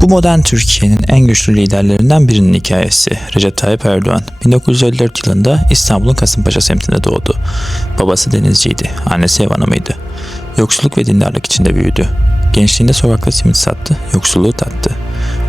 Bu modern Türkiye'nin en güçlü liderlerinden birinin hikayesi. Recep Tayyip Erdoğan 1954 yılında İstanbul'un Kasımpaşa semtinde doğdu. Babası denizciydi, annesi ev hanımıydı. Yoksulluk ve dindarlık içinde büyüdü. Gençliğinde sokakta simit sattı, yoksulluğu tattı.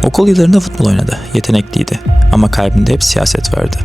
Okul yıllarında futbol oynadı, yetenekliydi ama kalbinde hep siyaset vardı.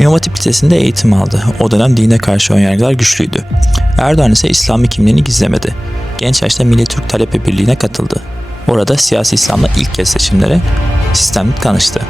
İmam Lisesi'nde eğitim aldı. O dönem dine karşı önyargılar güçlüydü. Erdoğan ise İslami kimliğini gizlemedi. Genç yaşta Milli Türk Talebe Birliği'ne katıldı. Orada siyasi İslam'la ilk kez seçimlere sistemli tanıştı.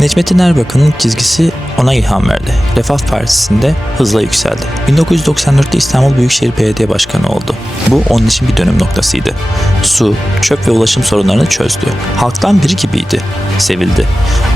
Necmettin Erbakan'ın çizgisi ona ilham verdi. Refah Partisi'nde hızla yükseldi. 1994'te İstanbul Büyükşehir Belediye Başkanı oldu. Bu onun için bir dönüm noktasıydı. Su, çöp ve ulaşım sorunlarını çözdü. Halktan biri gibiydi. Sevildi.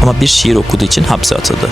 Ama bir şiir okuduğu için hapse atıldı.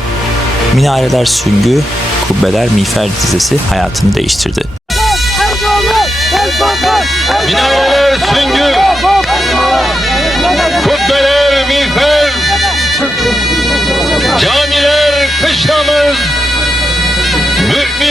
Minareler süngü, kubbeler miğfer dizesi hayatını değiştirdi. Minareler süngü,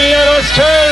müminler asker.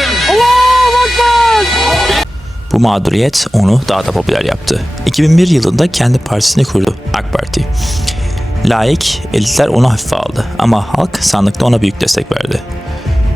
Bu mağduriyet onu daha da popüler yaptı. 2001 yılında kendi partisini kurdu, AK Parti. Laik, elitler onu hafife aldı ama halk sandıkta ona büyük destek verdi.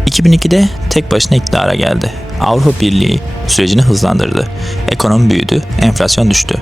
2002'de tek başına iktidara geldi. Avrupa Birliği sürecini hızlandırdı. Ekonomi büyüdü, enflasyon düştü.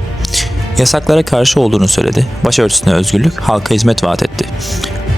Yasaklara karşı olduğunu söyledi. Başörtüsüne özgürlük, halka hizmet vaat etti.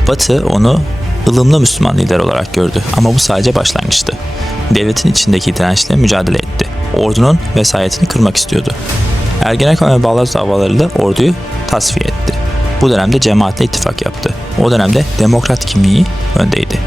Batı onu ılımlı Müslüman lider olarak gördü ama bu sadece başlangıçtı. Devletin içindeki dirençle mücadele etti. Ordunun vesayetini kırmak istiyordu. Ergenekon ve Bağlar davalarıyla orduyu tasfiye etti. Bu dönemde cemaatle ittifak yaptı. O dönemde demokrat kimliği öndeydi.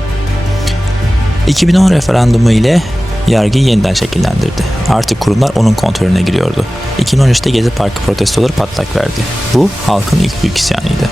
2010 referandumu ile yargıyı yeniden şekillendirdi. Artık kurumlar onun kontrolüne giriyordu. 2013'te Gezi Parkı protestoları patlak verdi. Bu halkın ilk büyük isyanıydı.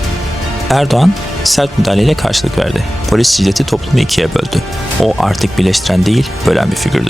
Erdoğan sert müdahaleyle karşılık verdi. Polis şiddeti toplumu ikiye böldü. O artık birleştiren değil, bölen bir figürdü.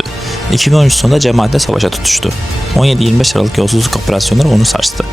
2013 sonunda cemaatle savaşa tutuştu. 17-25 Aralık yolsuzluk operasyonları onu sarstı.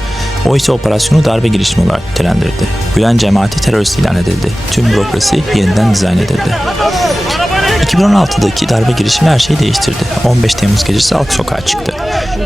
O ise operasyonu darbe girişimi olarak nitelendirdi. Gülen cemaati terörist ilan edildi. Tüm bürokrasi yeniden dizayn edildi. 2016'daki darbe girişimi her şeyi değiştirdi. 15 Temmuz gecesi halk sokağa çıktı.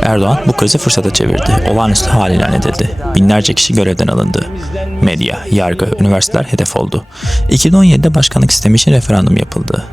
Erdoğan bu krizi fırsata çevirdi. Olağanüstü hal ilan edildi. Binlerce kişi görevden alındı. Medya, yargı, üniversiteler hedef oldu. 2017'de başkanlık sistemi için referandum yapıldı.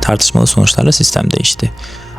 Tartışmalı sonuçlarla sistem değişti.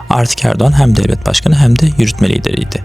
Artık Erdoğan hem devlet başkanı hem de yürütme lideriydi.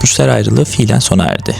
Güçler ayrılığı fiilen sona erdi.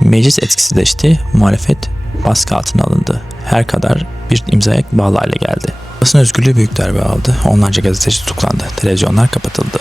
Meclis etkisizleşti, muhalefet baskı altına alındı. Her kadar bir imzaya bağlı hale geldi. Basın özgürlüğü büyük darbe aldı. Onlarca gazeteci tutuklandı. Televizyonlar kapatıldı.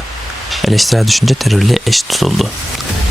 Eleştirel düşünce terörle eş tutuldu.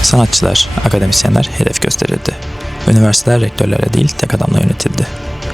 Sanatçılar, akademisyenler hedef gösterildi. Üniversiteler rektörlere değil tek adamla yönetildi.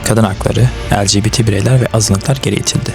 Kadın hakları, LGBT bireyler ve azınlıklar geri itildi.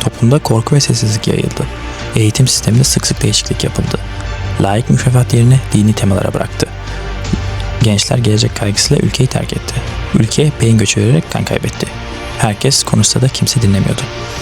Toplumda korku ve sessizlik yayıldı. Eğitim sisteminde sık sık değişiklik yapıldı. Laik müfredat yerini dini temalara bıraktı. Gençler gelecek kaygısıyla ülkeyi terk etti. Ülke beyin göçü vererek kan kaybetti. Herkes konuşsa da kimse dinlemiyordu.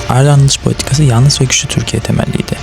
Erdoğan'ın dış politikası yalnız ve güçlü Türkiye temelliydi.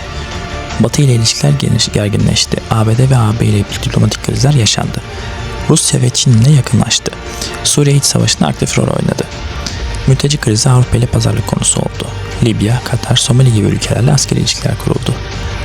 Batı ile ilişkiler gerginleşti. ABD ve AB ile diplomatik krizler yaşandı. Rusya ve Çin ile yakınlaştı. Suriye iç savaşında aktif rol oynadı. Mülteci krizi Avrupa ile pazarlık konusu oldu. Libya, Katar, Somali gibi ülkelerle askeri ilişkiler kuruldu.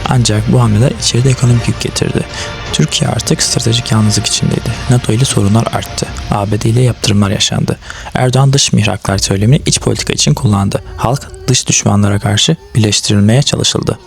Ancak bu hamleler içeride ekonomik yük getirdi. Türkiye artık stratejik yalnızlık içindeydi. NATO ile sorunlar arttı. ABD ile yaptırımlar yaşandı. Erdoğan dış mihraklar söylemini iç politika için kullandı. Halk dış düşmanlara karşı birleştirilmeye çalışıldı.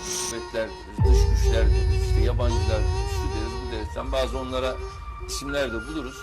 dış güçler işte yabancılar, şu deriz, bu deriz. Yani bazı onlara isimler de buluruz.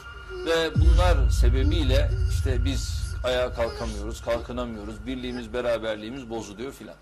Ve bunlar sebebiyle işte biz ayağa kalkamıyoruz, kalkınamıyoruz, birliğimiz, beraberliğimiz bozuluyor filan.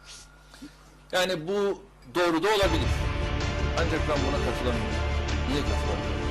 Yani bu doğru da olabilir. Ancak ben buna katılamıyorum. Niye katılamıyorum?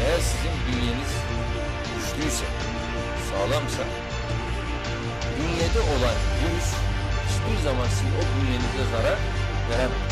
Eğer sizin bünyeniz güçlüyse, sağlamsa, bünyede olan virüs hiçbir zaman sizin o bünyenize zarar veremez.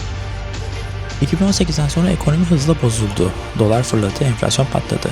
2018'den sonra ekonomi hızla bozuldu. Dolar fırladı, enflasyon patladı.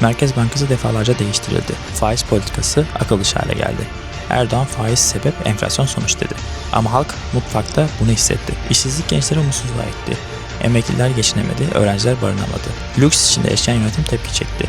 Merkez Bankası defalarca değiştirildi. Faiz politikası akıl dışı hale geldi. Erdoğan faiz sebep, enflasyon sonuç dedi. Ama halk mutfakta bunu hissetti. İşsizlik gençleri umutsuzluğa etti. Emekliler geçinemedi, öğrenciler barınamadı. Lüks içinde yaşayan yönetim tepki çekti.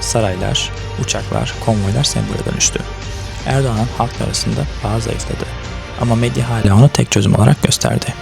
Saraylar, uçaklar, konvoylar sembole dönüştü. Erdoğan'ın halk arasında bağı zayıfladı. Ama medya hala onu tek çözüm olarak gösterdi.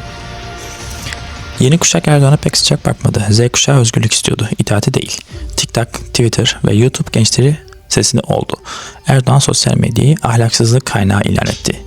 Yeni kuşak Erdoğan'a pek sıcak bakmadı. Z kuşağı özgürlük istiyordu, itaati değil. TikTok, Twitter ve YouTube gençleri sesini oldu. Erdoğan sosyal medyayı ahlaksızlık kaynağı ilan etti.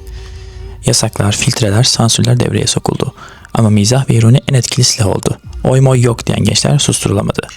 Yasaklar, filtreler, sansürler devreye sokuldu. Ama mizah ve ironi en etkili silah oldu. Oy moy yok diyen gençler susturulamadı.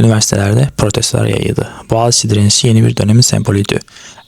Üniversitelerde protestolar yayıldı. Boğaziçi direnişi yeni bir dönemin sembolüydü.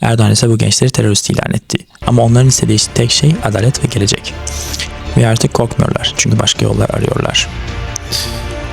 Erdoğan ise bu gençleri terörist ilan etti. Ama onların istediği tek şey adalet ve gelecek. Ve artık korkmuyorlar çünkü başka yollar arıyorlar.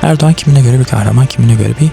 Erdoğan kimine göre bir kahraman, kimine göre bir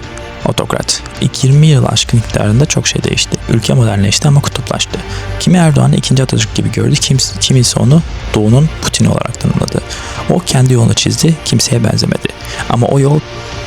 otokrat. İlk 20 yıl aşkın iktidarında çok şey değişti. Ülke modernleşti ama kutuplaştı. Kimi Erdoğan'ı ikinci Atatürk gibi gördü, kim, kimi ise onu Doğu'nun Putin olarak tanımladı. O kendi yolunu çizdi, kimseye benzemedi. Ama o yol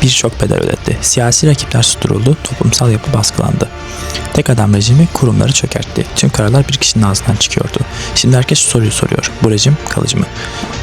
birçok bedel ödetti. Siyasi rakipler susturuldu, toplumsal yapı baskılandı. Tek adam rejimi kurumları çökertti. Tüm kararlar bir kişinin ağzından çıkıyordu. Şimdi herkes şu soruyu soruyor. Bu rejim kalıcı mı?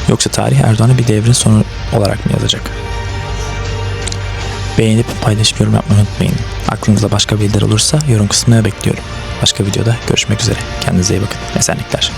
Yoksa tarih Erdoğan'ı bir devrin sonu olarak mı yazacak? Beğenip paylaşıp yorum yapmayı unutmayın. Aklınızda başka bilgiler olursa yorum kısmına bekliyorum. Başka videoda görüşmek üzere. Kendinize iyi bakın. Esenlikler.